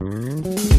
Música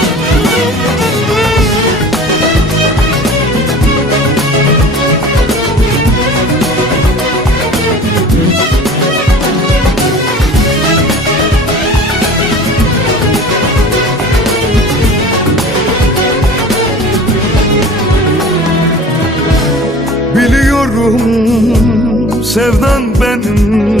Biliyorum sevdan benim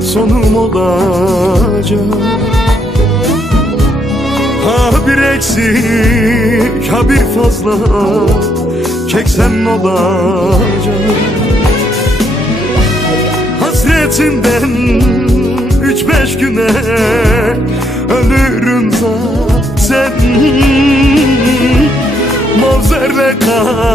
sonum olacak. Ha bir eksik ha bir fazla çeksem olacak? Hasretinden üç beş güne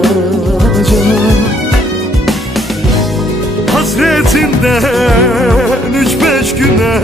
Olacak Hasretinden üç beş güne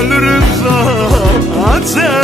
Ölürüm zaten.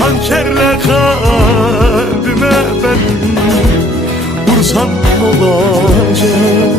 Hançerle kalbime ben Vursan ne olacak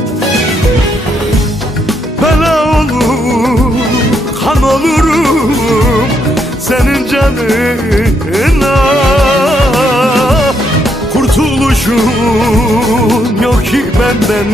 Kurtuluşun yok ki benden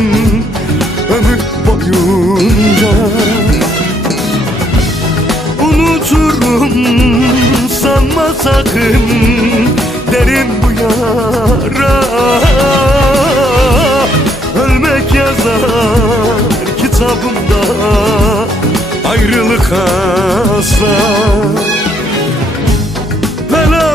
ömür boyunca Unuturum sanma sakın derin bu yara Ölmek yazar kitabımda ayrılık asla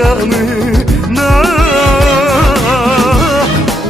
canına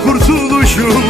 Kurtuluşun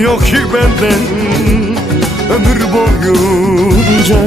yok ki benden ömür boyunca.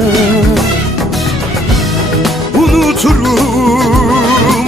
Unuturum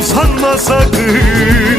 sanma sakın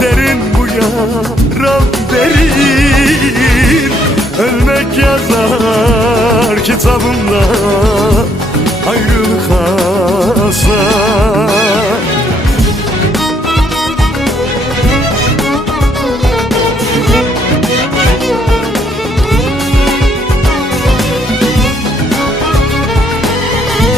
derin bu yaram derin. Ölmek yazar kitabımda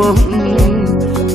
dayanamam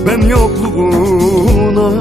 ben yokluğuna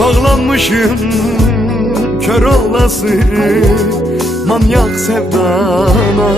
Bağlanmışım. Kör olası manyak sevdana.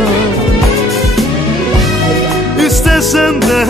İstesem de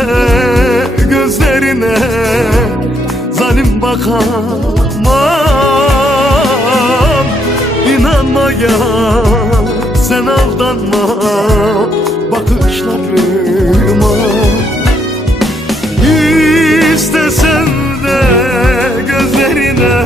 gözlerine zalim bakamam. İnanmaya sen aldanma bakışlarıma İstesem de gözlerine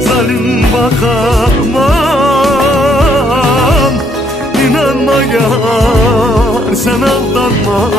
zalim bakamam. İnanmaya sen aldanma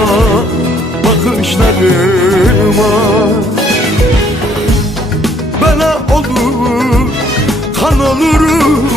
bakışlarıma Bela olur, kan olurum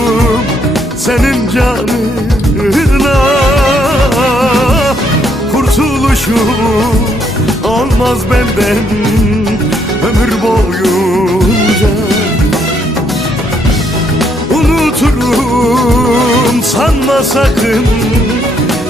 senin canına Kurtuluşum olmaz benden ömür boyunca. Unuturum sanma sakın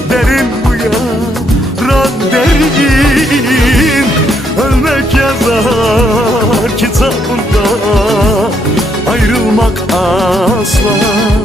derin bu yaran derin Ölmek yazar kitabında ayrılmak asla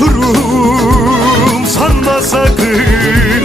Unuturum sanma sakın.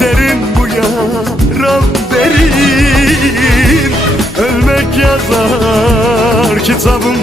Derin bu yaram derin. Ölmek yazar kitabımda